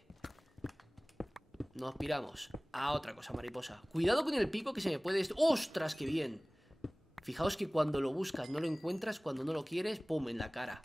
Nos piramos a otra cosa, mariposa. Cuidado con el pico que se me puede... ¡Ostras, qué bien! Fijaos que cuando lo buscas no lo encuentras, cuando no lo quieres, ¡pum! En la cara.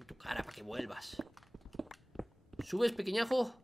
En tu cara, para que vuelvas. ¿Subes, pequeñajo?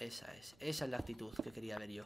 Esa es, esa es la actitud que quería ver yo.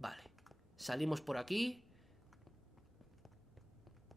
Vale. Salimos por aquí.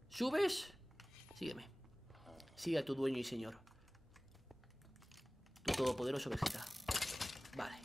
¿Subes? Sígueme. Sigue a tu dueño y señor. Todopoderoso Vegeta. Vale.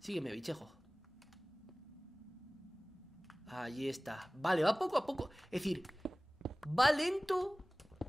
Sígueme, bichejo. Allí está. Vale, va poco a poco. Es decir, va lento,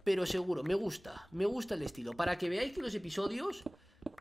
pero seguro. Me gusta. Me gusta el estilo. Para que veáis que los episodios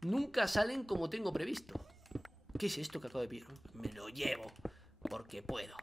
nunca salen como tengo previsto. ¿Qué es esto que acabo de pillar? Me lo llevo. Porque puedo.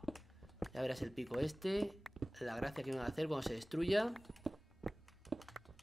Ya verás el pico este. La gracia que me va a hacer cuando se destruya.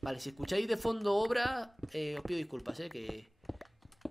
Vale, si escucháis de fondo obra, eh, os pido disculpas, eh, que,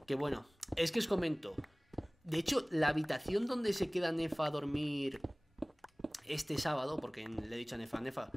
que bueno. Es que os comento. De hecho, la habitación donde se queda Nefa a dormir este sábado, porque le he dicho a Nefa, Nefa,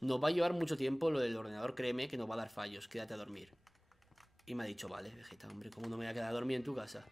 nos va a llevar mucho tiempo lo del ordenador, créeme que nos va a dar fallos, quédate a dormir. Y me ha dicho, vale, Vegeta, hombre, ¿cómo no me voy a quedar a dormir en tu casa?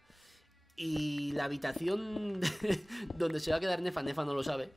Y la habitación donde se va a quedar Nefa, Nefa no lo sabe,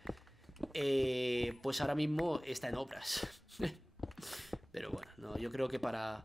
eh, pues ahora mismo está en obras. Pero bueno, no, yo creo que para...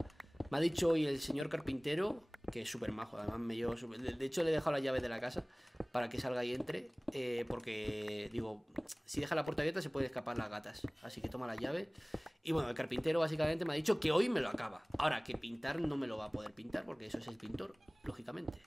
Me ha dicho hoy el señor carpintero, que es súper majo, además me llevo De hecho le he dejado la llave de la casa para que salga y entre, eh, porque digo, si deja la puerta abierta se puede escapar las gatas, así que toma la llave. Y bueno, el carpintero básicamente me ha dicho que hoy me lo acaba. Ahora, que pintar no me lo va a poder pintar, porque eso es el pintor, lógicamente.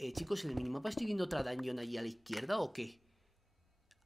Eh, chicos, ¿en el minimapa estoy viendo otra dungeon allí a la izquierda o qué?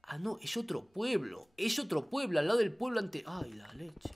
Ah, no, es otro pueblo. Es otro pueblo, al lado del pueblo ante... Ay, la leche.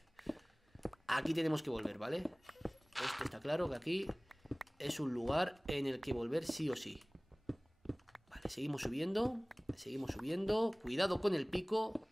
Aquí tenemos que volver, ¿vale? Esto está claro que aquí es un lugar en el que volver sí o sí. Vale, seguimos subiendo. Seguimos subiendo. Cuidado con el pico,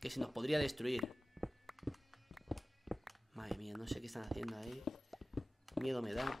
que se nos podría destruir. Madre mía, no sé qué están haciendo ahí. Miedo me da. Vale,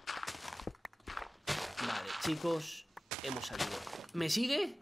chicos, hemos salido. ¿Me sigue?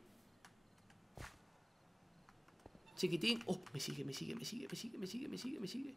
Chiquitín. Oh, me sigue, me sigue, me sigue, me sigue, me sigue, me sigue, me sigue.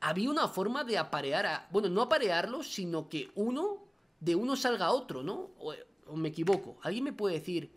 Había una forma de aparear a... Bueno, no aparearlo, sino que uno... De uno salga otro, ¿no? O, me equivoco. ¿Alguien me puede decir...?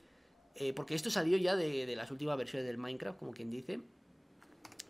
Eh, porque esto salió ya de, de las últimas versiones del Minecraft, como quien dice.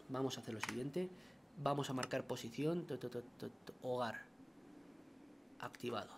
Vamos a hacer lo siguiente. Vamos a marcar posición. Hogar. Activado.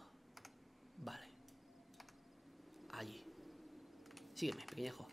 Vale. Allí. Sígueme, pequeñejo.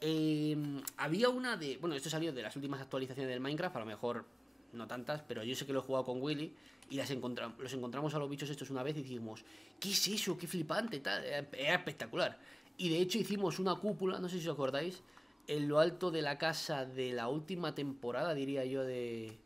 Eh, había una de... Bueno, esto salió de las últimas actualizaciones del Minecraft, a lo mejor no tantas, pero yo sé que lo he jugado con Willy y las los encontramos a los bichos estos una vez y dijimos, ¿qué es eso? ¡Qué flipante! Tal. Era espectacular. Y de hecho hicimos una cúpula, no sé si os acordáis, en lo alto de la casa de la última temporada, diría yo, de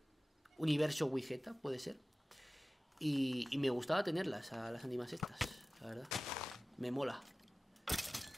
Universo Wigeta, puede ser. Y, y me gustaba tenerlas, a las animas estas, la verdad. Me mola.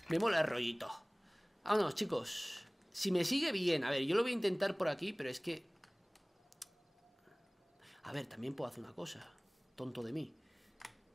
Me mola el rollito. Vámonos, chicos. Si me sigue bien, a ver, yo lo voy a intentar por aquí, pero es que... A ver, también puedo hacer una cosa. Tonto de mí.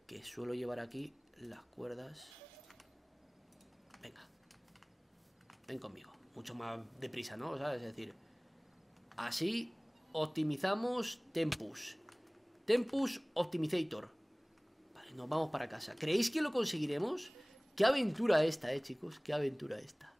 Que suelo llevar aquí las cuerdas. Venga. Ven conmigo. Mucho más deprisa, ¿no? ¿Sabes? Es decir, así optimizamos Tempus. Tempus Optimizator. Vale, nos vamos para casa. ¿Creéis que lo conseguiremos? Qué aventura esta, eh, chicos. Qué aventura esta.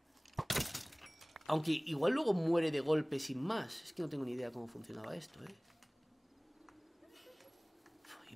Aunque igual luego muere de golpe sin más. Es que no tengo ni idea cómo funcionaba esto, ¿eh?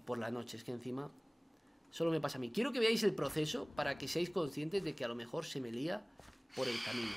Por la noche, es que encima... Solo me pasa a mí. Quiero que veáis el proceso para que seáis conscientes de que a lo mejor se me lía por el camino.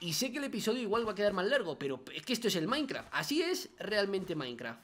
Y sé que el episodio igual va a quedar más largo, pero es que esto es el Minecraft. Así es realmente Minecraft.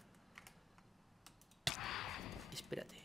Espérate.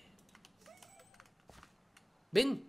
Ven.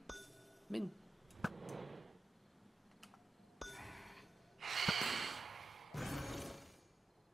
Ven.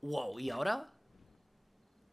Wow, ¿y ahora?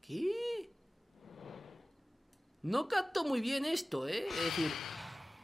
¿Qué? No capto muy bien esto, ¿eh? Es decir,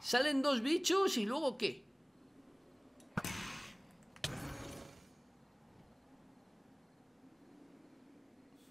salen dos bichos y luego ¿qué?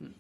Hmm.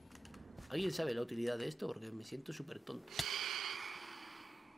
¿Alguien sabe la utilidad de esto? Porque me siento súper tonto.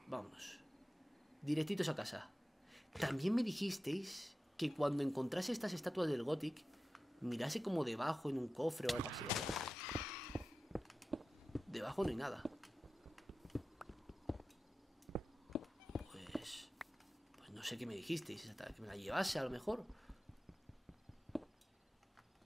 Vamos. Directitos a casa. También me dijisteis que cuando encontrase estas estatuas del Gothic mirase como debajo en un cofre o algo así. Debajo no hay nada. Pues... Pues no sé qué me dijisteis, que me la llevase a lo mejor.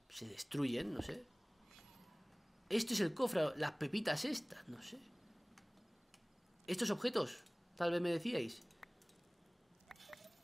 Se destruyen, no sé. Esto es el cofre, las pepitas estas, no sé. Estos objetos, tal vez me decíais.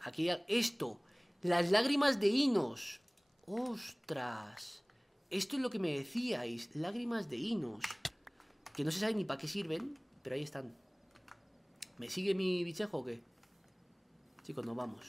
Aquí, esto, las lágrimas de Inos. ¡Ostras! Esto es lo que me decíais, lágrimas de hinos. Que no se sabe ni para qué sirven, pero ahí están. ¿Me sigue mi bichejo o qué? Chicos, nos vamos.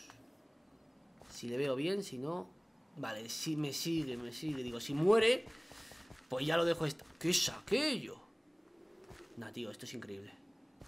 Si le veo bien, si no... Vale, si me sigue, me sigue. Digo, si muere, pues ya lo dejo esto. ¿Qué es aquello? Nah, tío, esto es increíble.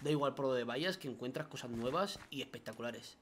Da igual por lo de vallas que encuentras cosas nuevas y espectaculares.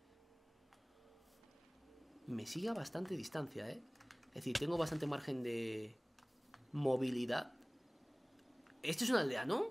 Me sigue a bastante distancia, ¿eh? Es decir, tengo bastante margen de movilidad. ¿Este es un aldeano?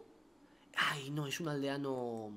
Ay, no, es un aldeano...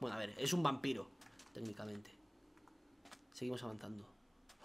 Bueno, a ver, es un vampiro, técnicamente. Seguimos avanzando.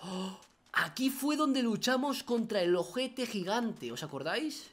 ¡Oh! Aquí fue donde luchamos contra el ojete gigante, ¿os acordáis?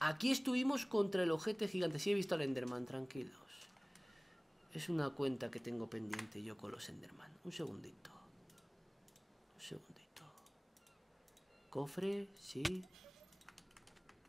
Aquí estuvimos contra el ojete gigante. Sí he visto al Enderman, tranquilos. Es una cuenta que tengo pendiente yo con los Enderman. Un segundito. Un segundito. Cofre, sí.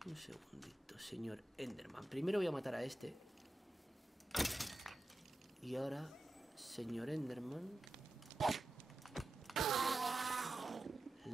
Un segundito, señor Enderman. Primero voy a matar a este. Y ahora, señor Enderman.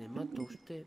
Le mato a usted.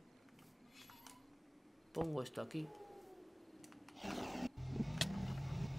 Pongo esto aquí.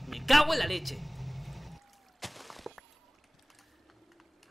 ¡Me cago en la leche!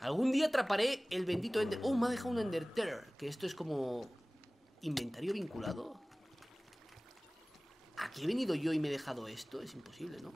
Algún día atraparé el bendito Ender... ¡Oh, me ha dejado un Ender Terror! Que esto es como ¿Inventario vinculado? ¿Aquí he venido yo y me he dejado esto? Es imposible, ¿no?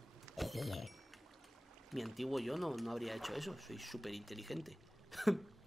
Mi antiguo yo no, no habría hecho eso Soy súper inteligente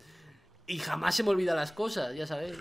Y jamás se me olvidan las cosas, ya sabéis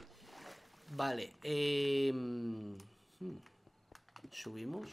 Vale eh... Subimos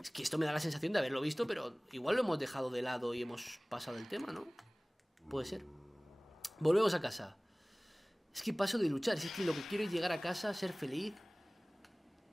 Es que esto me da la sensación de haberlo visto Pero igual lo hemos dejado de lado y hemos pasado el tema, ¿no? Puede ser Volvemos a casa es que paso de luchar, es que lo que quiero es llegar a casa, ser feliz.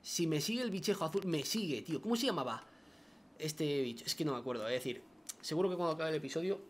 Si me sigue el bichejo azul, me sigue, tío. ¿Cómo se llamaba este bicho? Es que no me acuerdo, es decir, seguro que cuando acabe el episodio...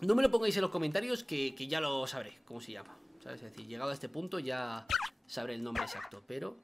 No me lo pongáis en los comentarios que, ya lo sabré cómo se llama. Es decir, llegado a este punto ya sabré el nombre exacto, pero...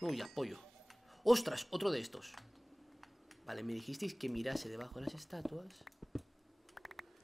Uy, apoyo. ¡Ostras! Otro de estos. Vale, me dijisteis que mirase debajo de las estatuas.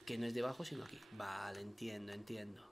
Que no es debajo, sino aquí. Vale, entiendo, entiendo.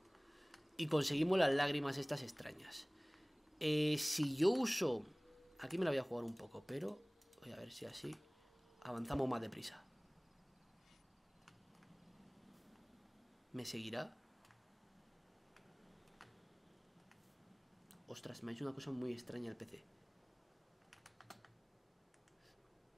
Y conseguimos las lágrimas estas extrañas. Eh, si yo uso... Aquí me la voy a jugar un poco, pero... Voy a ver si así avanzamos más deprisa. ¿Me seguirá? Ostras, me ha hecho una cosa muy extraña el PC.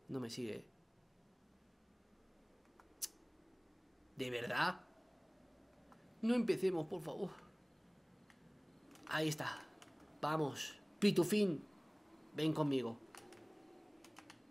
No me sigue. ¿De verdad? No empecemos, por favor. Ahí está. Vamos. Pitufín. Ven conmigo.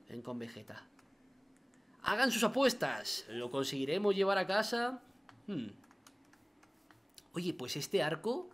Ven con Vegeta. Hagan sus apuestas. ¿Lo conseguiremos llevar a casa? Hmm. Oye, pues este arco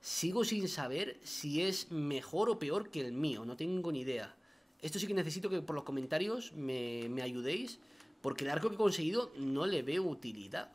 sigo sin saber si es mejor o peor que el mío, no tengo ni idea. Esto sí que necesito que por los comentarios me, me ayudéis, porque el arco que he conseguido no le veo utilidad,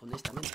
honestamente.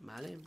Vale.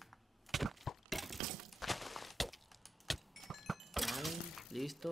Vale, listo.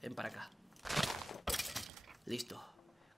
Ven para acá. Listo.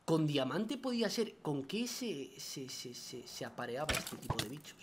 Con diamante podía ser... ¿Con qué se, se, se, se, apareaba este tipo de bichos?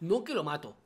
No que lo mato.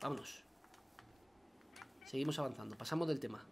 Vámonos. Seguimos avanzando. Pasamos del tema.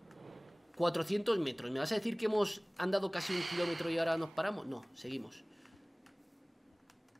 400 metros. ¿Me vas a decir que hemos andado casi un kilómetro y ahora nos paramos? No, seguimos.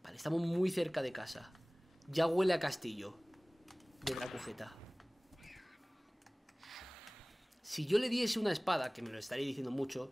Vale, estamos muy cerca de casa. Ya huele a castillo. De Dracujeta. Si yo le diese una espada, que me lo estaría diciendo mucho,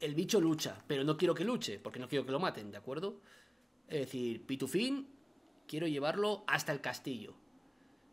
el bicho lucha, pero no quiero que luche, porque no quiero que lo maten, ¿de acuerdo? Es decir, Pitufín, quiero llevarlo hasta el castillo.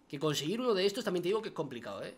Que conseguir uno de estos también te digo que es complicado, ¿eh?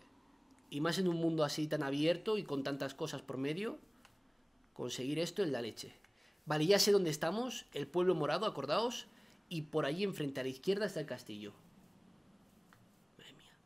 Y más en un mundo así tan abierto y con tantas cosas por medio, conseguir esto es la leche. Vale, ya sé dónde estamos, el pueblo morado, acordaos, y por allí enfrente a la izquierda está el castillo. Madre mía,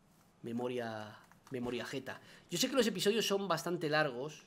memoria memoria jeta. Yo sé que los episodios son bastante largos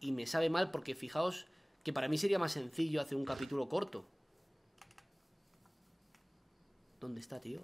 y me sabe mal porque fijaos que para mí sería más sencillo hacer un capítulo corto. ¿Dónde está, tío?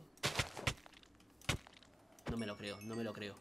No me lo creo, no me lo creo.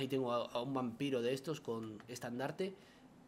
ahí tengo a, un vampiro de estos con estandarte.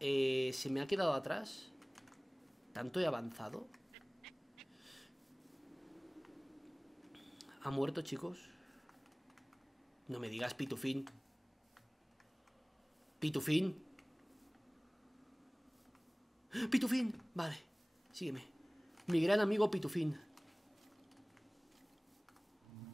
Eh, ¿Se me ha quedado atrás? ¿Tanto he avanzado? ¿Ha muerto, chicos? No me digas Pitufín. Pitufín. Pitufín. Vale, sígueme. Mi gran amigo Pitufín.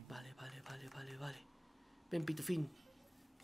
Vale, vale, vale, vale, vale. Ven, Pitufín.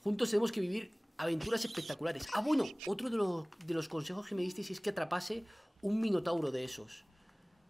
Juntos tenemos que vivir aventuras espectaculares. Ah, bueno, otro de, los consejos que me disteis es que atrapase un minotauro de esos.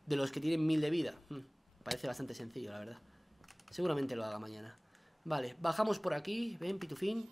De los que tienen mil de vida. Hmm, parece bastante sencillo, la verdad. Seguramente lo haga mañana. Vale, bajamos por aquí. Ven, pitufín.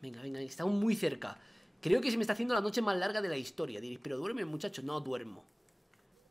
Venga, venga, estamos muy cerca. Creo que se me está haciendo la noche más larga de la historia. Diréis, pero duerme, muchacho. No duermo.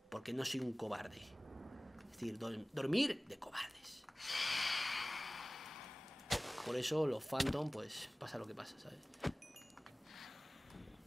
Porque no soy un cobarde. Es decir, dormir de cobardes. Por eso los Phantom, pues pasa lo que pasa, ¿sabes?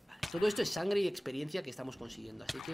Vale, todo esto es sangre y experiencia que estamos consiguiendo, así que...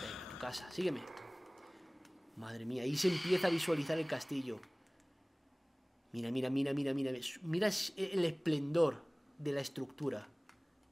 Venga, tu casa, sígueme. Madre mía, ahí se empieza a visualizar el castillo. Mira, mira, mira, mira, mira. Mira el esplendor de la estructura.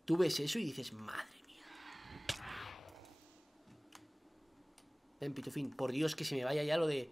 Tú ves eso y dices, madre mía. Ven, Pitufín, por Dios que se me vaya ya lo de...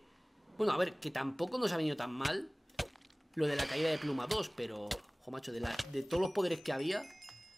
Bueno, a ver, que tampoco nos ha venido tan mal lo de la caída de Pluma 2, pero... Ojo, macho, de, de todos los poderes que había,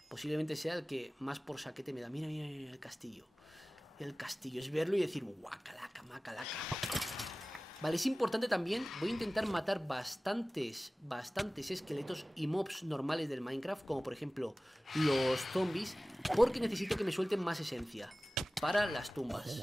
posiblemente sea el que más por saquete me da. Mira, mira, mira el castillo el castillo. Es verlo y decir, guacalaca, macalaca. Vale, es importante también, voy a intentar matar bastantes, bastantes esqueletos y mobs normales del Minecraft, como por ejemplo los zombies, porque necesito que me suelten más esencia para las tumbas.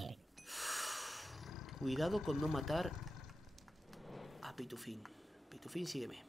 Cuidado con no matar a Pitufín. Pitufín, sígueme.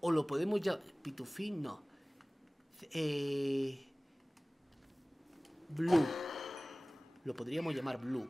O lo podemos ya... Pitufín, no. Eh... Blue. Lo podríamos llamar Blue.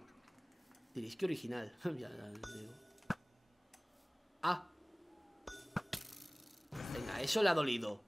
Diréis que original. Ah. Venga, eso le ha dolido.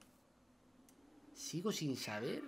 Sigo sin saber.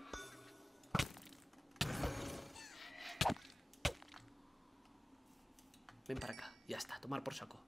Ven para acá. Ya está, tomar por saco.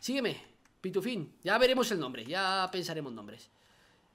Sígueme, Pitufín. Ya veremos el nombre. Ya pensaremos nombres.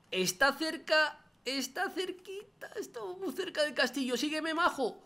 Está cerca Está cerquita, está muy cerca del castillo. Sígueme, majo.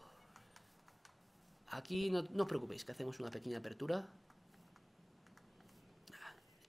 Aquí no, no os preocupéis, que hacemos una pequeña apertura.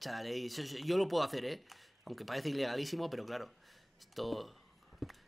Ah, ley. Yo lo puedo hacer, ¿eh? Aunque parece ilegalísimo, pero claro. Esto...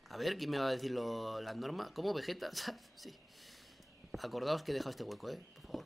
A ver, ¿quién me va a decir las normas? ¿Cómo? ¿Vegeta? sí. Acordaos que he dejado este hueco, ¿eh? Por favor.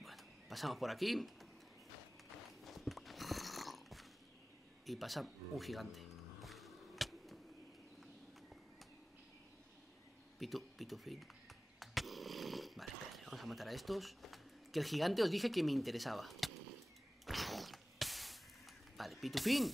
Bueno, pasamos por aquí. Y pasa un gigante. Pitu, pitufín. Vale, espérate, Vamos a matar a estos. Que el gigante os dije que me interesaba. Vale, Pitufín.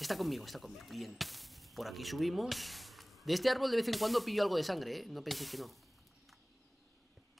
Está conmigo, está conmigo. Bien. Por aquí subimos. De este árbol de vez en cuando pillo algo de sangre, ¿eh? No penséis que no.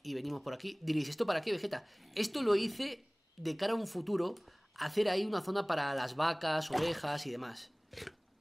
Y venimos por aquí. Diréis, ¿esto para qué, Vegeta? Esto lo hice de cara a un futuro. Hacer ahí una zona para las vacas, ovejas y demás.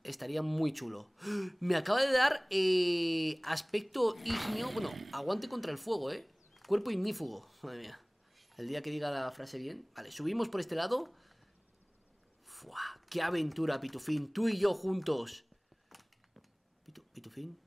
Estaría muy chulo. Me acaba de dar eh, aspecto ígneo. Bueno, aguante contra el fuego, ¿eh? Cuerpo ignífugo. Madre mía. El día que diga la frase bien. Vale, subimos por este lado. ¡Fua! ¡Qué aventura, Pitufín! Tú y yo juntos. ¿Pitufín?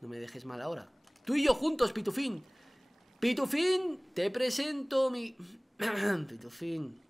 No me dejes mal ahora. Tú y yo juntos, Pitufín. Pitufín, te presento mi... Pitufín.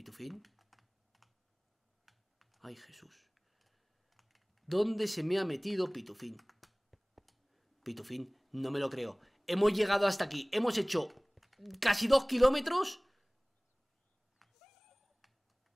Pitufín. Ay, Jesús. ¿Dónde se me ha metido Pitufín? Pitufín, no me lo creo. Hemos llegado hasta aquí. Hemos hecho casi dos kilómetros.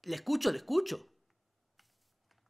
Le escucho, le escucho.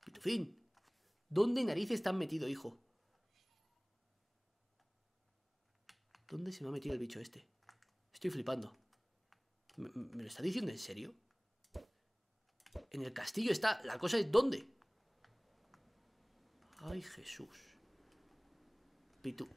Pitufín. ¿Dónde narices están metido, hijo? ¿Dónde se me ha metido el bicho este? Estoy flipando. ¿Me, me lo está diciendo en serio? En el castillo está. La cosa es ¿dónde? Ay, Jesús. Pitu.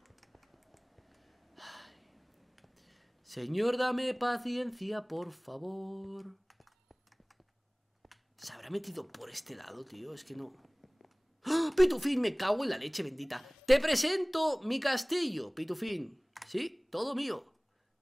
Señor, dame paciencia, por favor. ¿Se habrá metido por este lado, tío? Es que no... ¡Ah! Pitufín, me cago en la leche bendita. Te presento mi castillo, Pitufín. ¿Sí? Todo mío.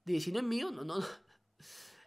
Dile, si no es mío, no, no.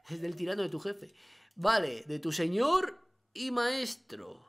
Es del tirano de tu jefe. Vale, de tu señor y maestro.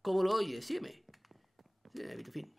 ¿Cómo lo oyes? Sígueme, Pitufín.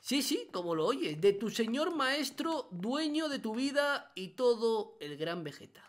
Sí, sí, como lo oyes. De tu señor maestro, dueño de tu vida y todo el gran Vegeta.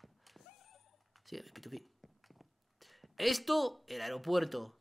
Sígueme, Pitufín. Esto, el aeropuerto.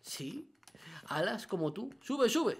Sí, alas como tú. Sube, sube.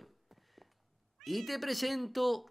Y te presento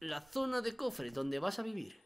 la zona de cofres donde vas a vivir.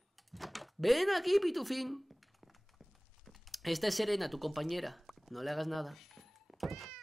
Ven aquí, Pitufín. Esta es Serena, tu compañera. No le hagas nada.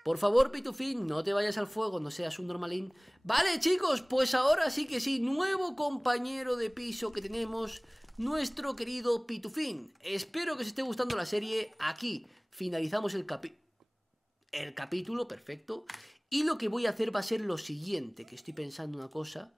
Por favor, Pitufín, no te vayas al fuego, no seas un normalín. Vale, chicos, pues ahora sí que sí, nuevo compañero de piso que tenemos, nuestro querido Pitufín. Espero que os esté gustando la serie. Aquí finalizamos el, el capítulo, perfecto. Y lo que voy a hacer va a ser lo siguiente, que estoy pensando una cosa,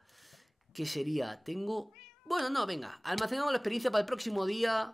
que sería, tengo... Bueno, no, venga, almacenamos la experiencia para el próximo día,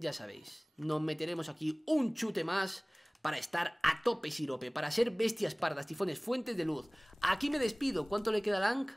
ya sabéis, nos meteremos aquí un chute más para estar a tope sirope, para ser bestias pardas, tifones, fuentes de luz. Aquí me despido, ¿cuánto le queda a Lang?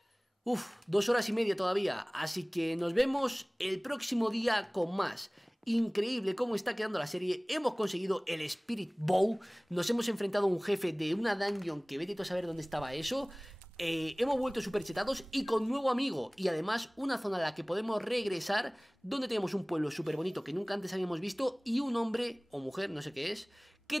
Uf, dos horas y media todavía, así que nos vemos el próximo día con más. Increíble cómo está quedando la serie. Hemos conseguido el Spirit Bow. Nos hemos enfrentado a un jefe de una dungeon que vete a saber dónde estaba eso. Eh, hemos vuelto super chetados y con nuevo amigo. Y además una zona a la que podemos regresar. Donde tenemos un pueblo súper bonito que nunca antes habíamos visto. Y un hombre o mujer, no sé qué es. Que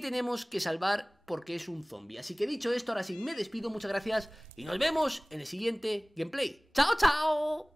tenemos que salvar porque es un zombie. Así que dicho esto, ahora sí me despido. Muchas gracias. Y nos vemos en el siguiente gameplay. ¡Chao, chao!